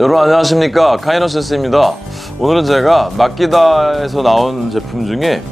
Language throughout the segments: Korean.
여러분 안녕하십니까? 카이너센스입니다. 오늘은 제가 마키다에서 나온 제품 중에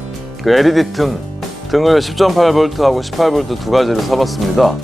그 LED 등 등을 10.8V하고 18V 두 가지를 사봤습니다.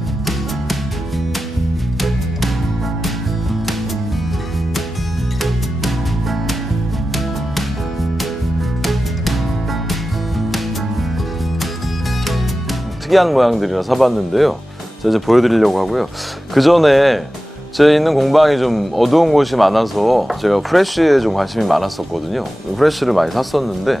특이한 모양들이라 사봤는데요. 제가 이제 보여드리려고 하고요. 그 전에 제 있는 공방이 좀 어두운 곳이 많아서 제가 프레쉬에 좀 관심이 많았었거든요. 프레쉬를 많이 샀었는데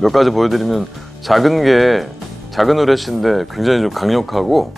몇 가지 보여드리면 작은 게 작은 후레쉬인데 굉장히 좀 강력하고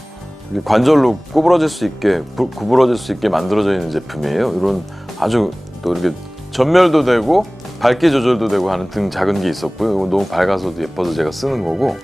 관절로 구부러질 수 있게 부- 구부러질 수 있게 만들어져 있는 제품이에요. 이런 아주 또 이렇게 전멸도 되고 밝기 조절도 되고 하는 등 작은 게 있었고요. 이거 너무 밝아서도 예뻐서 제가 쓰는 거고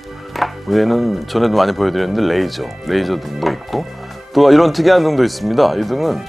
얘는 전에도 많이 보여드렸는데 레이저, 레이저 등도 있고 또 이런 특이한 등도 있습니다. 이 등은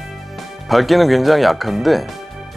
밝기는 굉장히 약한데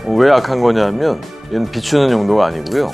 어, 왜 약한 거냐면 얘는 비추는 용도가 아니고요.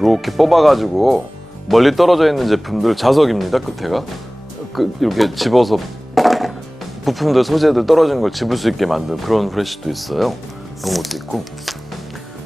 이렇게 뽑아가지고 멀리 떨어져 있는 제품들 자석입니다. 끝에가 그 이렇게 집어서 부품들 소재들 떨어진 걸 집을 수 있게 만든 그런 프레쉬도 있어요. 그런 것도 있고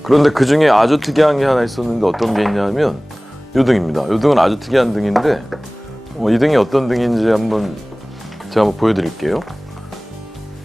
그런데 그 중에 아주 특이한 게 하나 있었는데 어떤 게 있냐면 이 등입니다. 이 등은 아주 특이한 등인데 어, 이 등이 어떤 등인지 한번 제가 한번 보여드릴게요.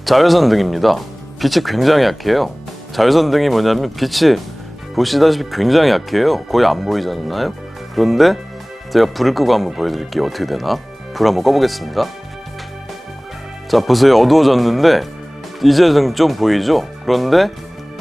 자외선 등입니다. 빛이 굉장히 약해요. 자외선 등이 뭐냐면 빛이 보시다시피 굉장히 약해요. 거의 안 보이잖아요. 그런데 제가 불을 끄고 한번 보여드릴게요. 어떻게 되나? 불 한번 꺼보겠습니다. 자 보세요. 어두워졌는데 이제 등좀 보이죠? 그런데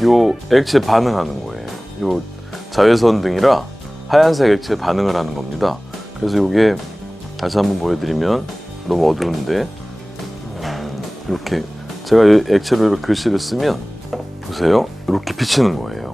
요 액체 반응하는 거예요. 요 자외선 등이라 하얀색 액체 반응을 하는 겁니다. 그래서 이게 다시 한번 보여드리면 너무 어두운데 음, 이렇게 제가 이 액체로 이렇게 글씨를 쓰면 보세요. 이렇게 비치는 거예요.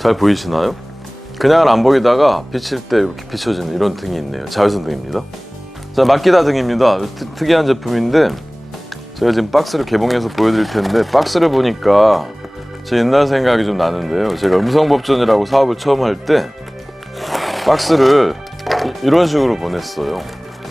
잘 보이시나요? 그냥은 안 보이다가 비칠 때 이렇게 비춰지는 이런 등이 있네요. 자외선 등입니다. 자, 마키다 등입니다. 특- 특이한 제품인데 제가 지금 박스를 개봉해서 보여드릴 텐데 박스를 보니까 제 옛날 생각이 좀 나는데요. 제가 음성법전이라고 사업을 처음 할 때 박스를 이- 이런 식으로 보냈어요.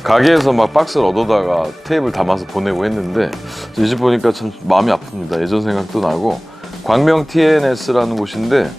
가게에서 막 박스를 얻어다가 테이블 담아서 보내고 했는데 이 집 보니까 참 마음이 아픕니다. 예전 생각도 나고 광명 TNS라는 곳인데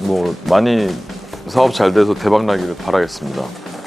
뭐 많이 사업 잘 돼서 대박 나기를 바라겠습니다.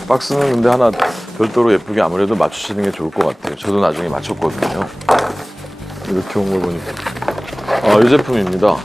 박스는 근데 하나 별도로 예쁘게 아무래도 맞추시는 게 좋을 것 같아요. 저도 나중에 맞췄거든요. 이렇게 온 걸 보니까 아, 이 제품입니다.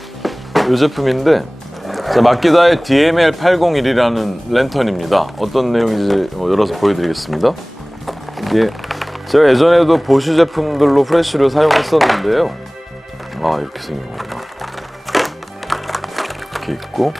이 제품인데 자, 마키다의 DML 801이라는 랜턴입니다. 어떤 내용인지 어, 열어서 보여드리겠습니다. 이게 제가 예전에도 보쉬 제품들로 프레쉬를 사용했었는데요. 아 이렇게 생긴 거구나. 이렇게 있고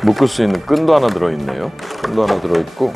묶을 수 있는 끈도 하나 들어있네요. 끈도 하나 들어있고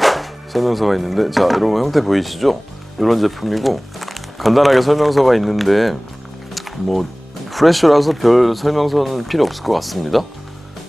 설명서가 있는데 자 여러분 형태 보이시죠? 이런 제품이고 간단하게 설명서가 있는데 뭐 프레쉬라서 별 설명서는 필요 없을 것 같습니다.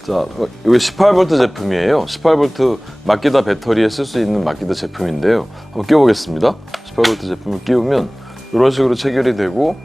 자, 이게 18V 제품이에요. 18V 마키다 배터리에 쓸 수 있는 마키다 제품인데요. 한번 끼워보겠습니다. 18V 제품을 끼우면 이런 식으로 체결이 되고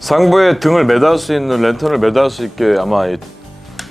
상부에 등을 매달 수 있는 랜턴을 매달 수 있게 아마 이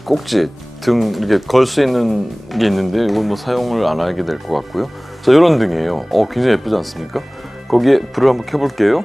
꼭지 등 이렇게 걸 수 있는 게 있는데 이건 뭐 사용을 안 하게 될 것 같고요. 자, 이런 등이에요. 어, 굉장히 예쁘지 않습니까? 거기에 불을 한번 켜볼게요.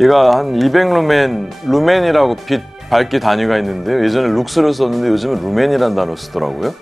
얘가 한 200 루멘, 루멘이라고 빛 밝기 단위가 있는데요. 예전에 룩스를 썼는데 요즘은 루멘이라는 단어 쓰더라고요.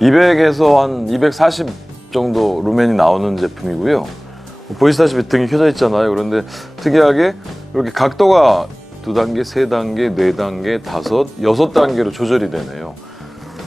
200에서 한 240 정도 루멘이 나오는 제품이고요. 뭐 보시다시피 등이 켜져 있잖아요. 그런데 특이하게 이렇게 각도가 두 단계, 세 단계, 네 단계, 다섯, 여섯 단계로 조절이 되네요.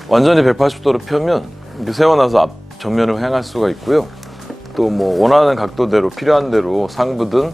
완전히 180도로 펴면 세워놔서 앞 정면을 향할 수가 있고요. 또 뭐 원하는 각도대로 필요한 대로 상부든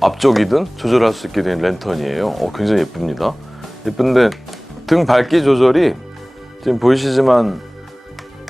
앞쪽이든 조절할 수 있게 된 랜턴이에요. 어, 굉장히 예쁩니다. 예쁜데 등 밝기 조절이 지금 보이시지만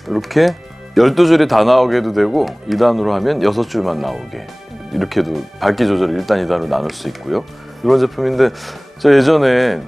이렇게 12줄이 다 나오게 해도 되고 2단으로 하면 6줄만 나오게 이렇게도 밝기 조절을 1단, 2단으로 나눌 수 있고요. 이런 제품인데 저 예전에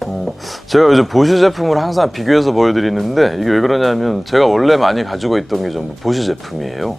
어, 제가 요즘 보쉬 제품을 항상 비교해서 보여드리는데 이게 왜 그러냐면 제가 원래 많이 가지고 있던 게 전부 보쉬 제품이에요.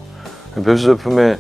보쉬 제품에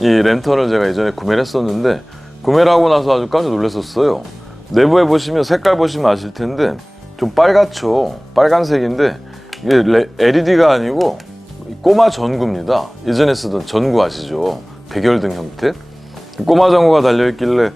이 랜턴을 제가 예전에 구매를 했었는데 구매를 하고 나서 아주 깜짝 놀랐었어요. 내부에 보시면 색깔 보시면 아실 텐데 좀 빨갛죠. 빨간색인데 이게 LED가 아니고 꼬마 전구입니다. 예전에 쓰던 전구 아시죠? 백열등 형태. 꼬마 전구가 달려있길래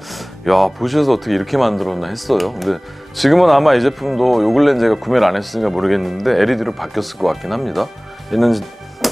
야 보시에서 어떻게 이렇게 만들었나 했어요 근데 지금은 아마 이 제품도 요 근래 제가 구매를 안 했으니까 모르겠는데 LED로 바뀌었을 것 같긴 합니다 얘는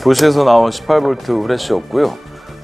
보시에서 나온 18V 후레쉬였고요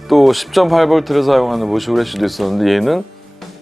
또 10.8V를 사용하는 보시 후레쉬도 있었는데 얘는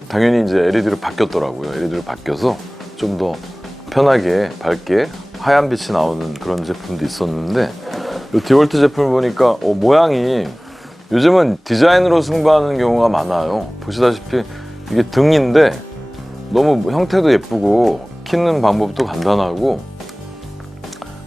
당연히 이제 LED로 바뀌었더라고요 LED로 바뀌어서 좀 더 편하게 밝게 하얀 빛이 나오는 그런 제품도 있었는데 이 디월트 제품을 보니까 어, 모양이 요즘은 디자인으로 승부하는 경우가 많아요. 보시다시피 이게 등인데 너무 형태도 예쁘고 키는 방법도 간단하고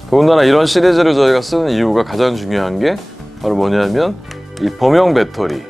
더군다나 이런 시리즈를 저희가 쓰는 이유가 가장 중요한 게 바로 뭐냐면 이 범용 배터리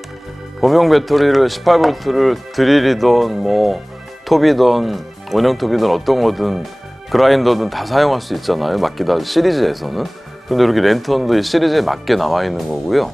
범용 배터리를 18V를 드릴이든 뭐 톱이든 원형 톱이든 어떤 거든 그라인더든 다 사용할 수 있잖아요. 마키다 시리즈에서는. 근데 이렇게 랜턴도 이 시리즈에 맞게 나와 있는 거고요.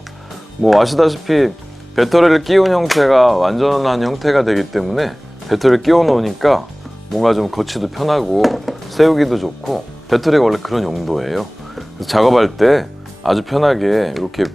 뭐 아시다시피 배터리를 끼운 형태가 완전한 형태가 되기 때문에 배터리를 끼워 놓으니까 뭔가 좀 거치도 편하고 세우기도 좋고 배터리가 원래 그런 용도예요. 작업할 때 아주 편하게 이렇게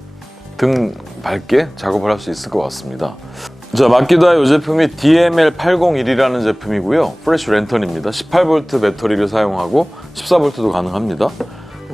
등 밝게 작업을 할 수 있을 것 같습니다. 자, 마키다의 이 제품이 DML801이라는 제품이고요. 프레쉬 랜턴입니다. 18V 배터리를 사용하고 14V도 가능합니다.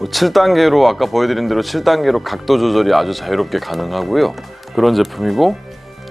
7단계로 아까 보여드린 대로 7단계로 각도 조절이 아주 자유롭게 가능하고요. 그런 제품이고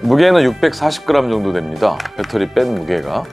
무게는 640g 정도 됩니다. 배터리 뺀 무게가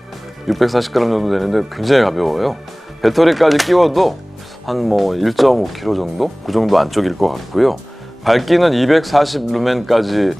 640g 정도 되는데 굉장히 가벼워요. 배터리까지 끼워도 한 뭐 1.5kg 정도? 그 정도 안쪽일 것 같고요. 밝기는 240 루멘까지의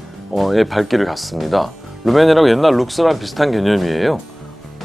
밝기를 갖습니다. 루멘이라고 옛날 룩스랑 비슷한 개념이에요.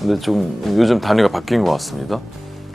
근데 좀 요즘 단위가 바뀐 것 같습니다.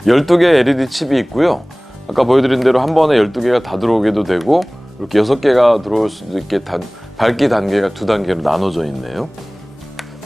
12개 LED 칩이 있고요. 아까 보여드린 대로 한 번에 12개가 다 들어오게도 되고 이렇게 6개가 들어올 수도 있게 단, 밝기 단계가 두 단계로 나눠져 있네요.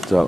자,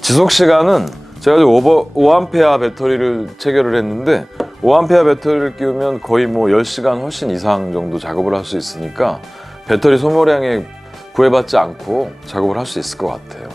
지속 시간은 제가 지금 5, 5A 배터리를 체결을 했는데 5A 배터리를 끼우면 거의 뭐 10시간 훨씬 이상 정도 작업을 할 수 있으니까 배터리 소모량에 구애받지 않고 작업을 할 수 있을 것 같아요.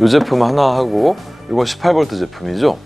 이 제품 하나 하고 이건 18V 제품이죠.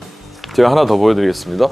제가 하나 더 보여드리겠습니다.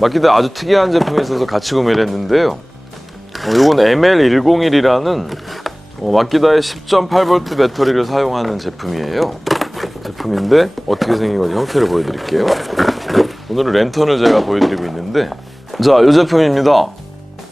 마키다 아주 특이한 제품이 있어서 같이 구매를 했는데요. 어, 이건 ML101이라는 어, 마키다의 10.8V 배터리를 사용하는 제품이에요. 제품인데 어떻게 생긴 건지 형태를 보여드릴게요. 오늘은 랜턴을 제가 보여드리고 있는데 자, 이 제품입니다.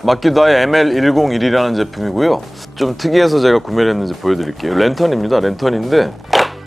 마키다의 ML101이라는 제품이고요. 좀 특이해서 제가 구매를 했는지 보여드릴게요. 랜턴입니다. 랜턴인데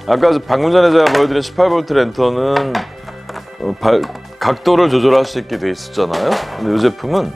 아까 방금 전에 제가 보여드린 18V 랜턴은 어, 발- 각도를 조절할 수 있게 돼 있었잖아요. 근데 이 제품은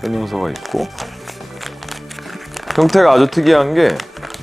설명서가 있고 형태가 아주 특이한 게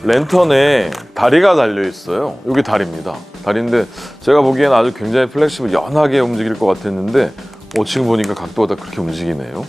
랜턴에 다리가 달려 있어요. 여기 다리입니다. 다리인데 제가 보기엔 아주 굉장히 플렉시블 연하게 움직일 것 같았는데 어, 지금 보니까 각도가 다 그렇게 움직이네요.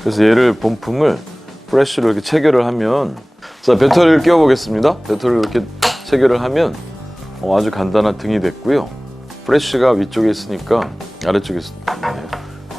그래서 얘를 본품을 프레쉬로 이렇게 체결을 하면 자 배터리를 끼워 보겠습니다. 배터리를 이렇게 체결을 하면 어, 아주 간단한 등이 됐고요. 프레쉬가 위쪽에 있으니까 아래쪽에 있네요.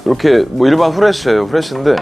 이렇게 뭐 일반 후레쉬예요. 후레쉬인데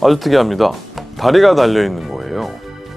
아주 특이합니다. 다리가 달려 있는 거예요.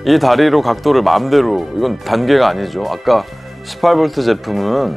이 다리로 각도를 마음대로 이건 단계가 아니죠. 아까 18V 제품은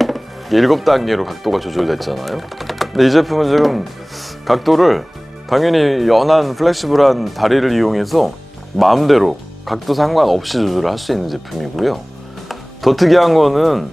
7단계로 각도가 조절됐잖아요. 근데 이 제품은 지금 각도를 당연히 연한 플렉시블한 다리를 이용해서 마음대로 각도 상관없이 조절을 할 수 있는 제품이고요. 더 특이한 거는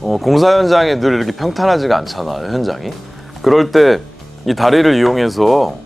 어, 공사 현장에 늘 이렇게 평탄하지가 않잖아요, 현장이. 그럴 때 이 다리를 이용해서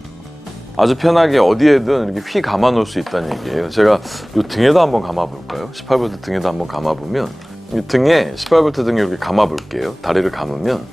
아주 편하게 어디에든 이렇게 휘 감아 놓을 수 있다는 얘기예요. 제가 이 등에도 한번 감아 볼까요? 18V 등에도 한번 감아 보면 이 등에 18V 등에 이렇게 감아 볼게요. 다리를 감으면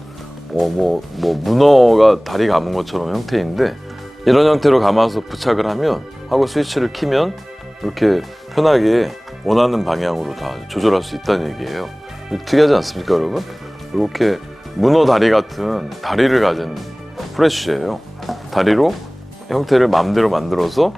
어, 뭐, 뭐 문어가 다리 감은 것처럼 형태인데 이런 형태로 감아서 부착을 하면 하고 스위치를 키면 이렇게 편하게 원하는 방향으로 다 조절할 수 있다는 얘기예요. 특이하지 않습니까, 여러분? 이렇게 문어 다리 같은 다리를 가진 프레쉬예요. 다리로 형태를 마음대로 만들어서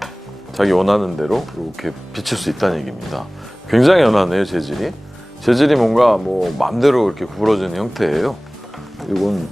자기 원하는 대로 이렇게 비칠 수 있다는 얘기입니다. 굉장히 연하네요, 재질이. 재질이 뭔가 뭐 마음대로 이렇게 구부러지는 형태예요. 이건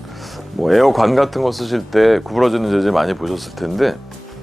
뭐 에어관 같은 거 쓰실 때 구부러지는 재질 많이 보셨을 텐데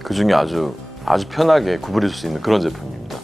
그 중에 아주 아주 편하게 구부릴 수 있는 그런 제품입니다.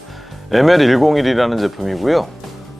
ML101이라는 제품이고요.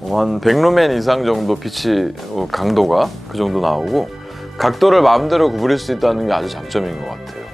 어, 한 100루멘 이상 정도 빛이 어, 강도가 그 정도 나오고 각도를 마음대로 구부릴 수 있다는 게 아주 장점인 것 같아요.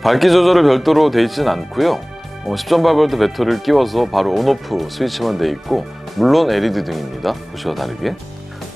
밝기 조절을 별도로 돼 있지는 않고요. 어, 10.8V 배터리를 끼워서 바로 온오프 스위치만 돼 있고 물론 LED 등입니다. 보시와 다르게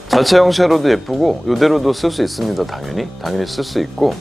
자체 형체로도 예쁘고 이대로도 쓸 수 있습니다. 당연히 당연히 쓸 수 있고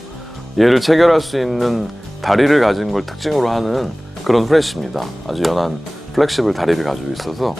얘를 체결할 수 있는 다리를 가진 걸 특징으로 하는 그런 프레쉬입니다. 아주 연한 플렉시블 다리를 가지고 있어서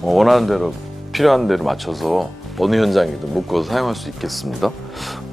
어, 원하는 대로 필요한 대로 맞춰서 어느 현장이든 묶어서 사용할 수 있겠습니다.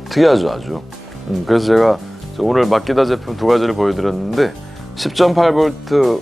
특이하죠 아주. 음, 그래서 제가 오늘 마키다 제품 두 가지를 보여드렸는데 10.8V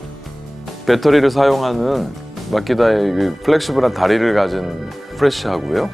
배터리를 사용하는 마키다의 그 플렉시블한 다리를 가진 프레쉬하고요.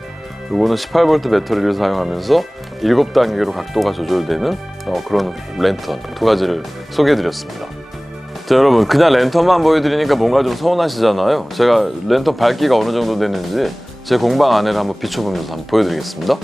이거는 18V 배터리를 사용하면서 7단계로 각도가 조절되는 어, 그런 랜턴 두 가지를 소개해드렸습니다. 자 여러분 그냥 랜턴만 보여드리니까 뭔가 좀 서운하시잖아요. 제가 랜턴 밝기가 어느 정도 되는지 제 공방 안에를 한번 비춰보면서 한번 보여드리겠습니다.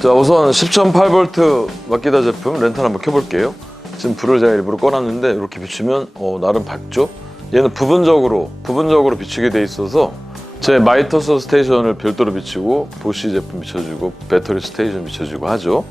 자 우선 10.8V 마키다 제품 랜턴 한번 켜볼게요. 지금 불을 제가 일부러 꺼놨는데 이렇게 비추면 어, 나름 밝죠? 얘는 부분적으로 부분적으로 비추게 돼 있어서 제 마이터스 스테이션을 별도로 비추고 보시 제품 비춰주고 배터리 스테이션 비춰주고 하죠.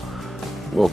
뭐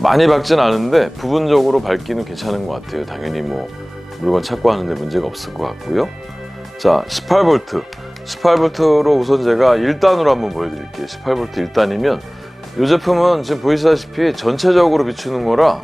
많이 밝진 않은데 부분적으로 밝기는 괜찮은 것 같아요. 당연히 뭐 물건 찾고 하는데 문제가 없을 것 같고요. 자 18V 18V로 우선 제가 1단으로 한번 보여드릴게요. 18V 1단이면 이 제품은 지금 보이시다시피 전체적으로 비추는 거라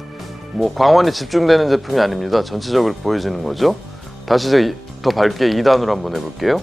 뭐 광원이 집중되는 제품이 아닙니다. 전체적으로 보여지는 거죠. 다시 이- 더 밝게 2단으로 한번 해볼게요.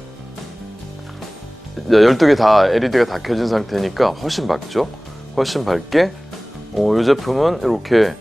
12개 다 LED가 다 켜진 상태니까 훨씬 밝죠. 훨씬 밝게 어, 이 제품은 이렇게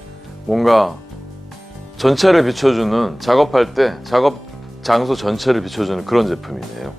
뭔가 전체를 비춰주는 작업할 때 작업 장소 전체를 비춰주는 그런 제품이네요.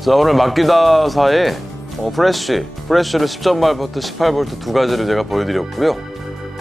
자 오늘 마키다사의 어, 프레쉬 프레쉬를 10.8V, 18V 두 가지를 제가 보여드렸고요.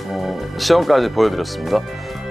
어, 시험까지 보여드렸습니다.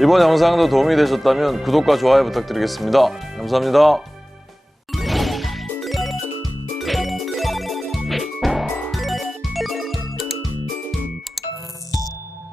이번 영상도 도움이 되셨다면 구독과 좋아요 부탁드리겠습니다. 감사합니다.